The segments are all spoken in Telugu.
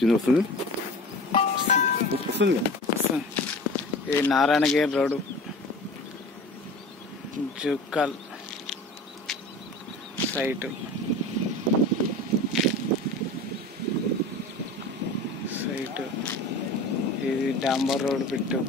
చిన్న వస్తుంది వస్తుంది. కదా ఇది Narayanagiri road. Jukkal site. Site. ఇది డాంబర్ రోడ్ పెట్టు.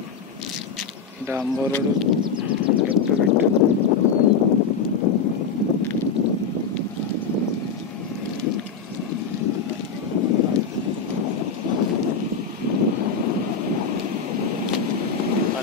డాంబర్ రోడ్ లెఫ్ట్ పెట్టు.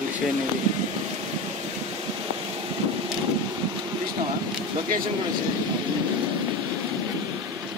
పల్లిసేను ఇది లొకేషన్ కూడా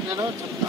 నేను చెప్తా.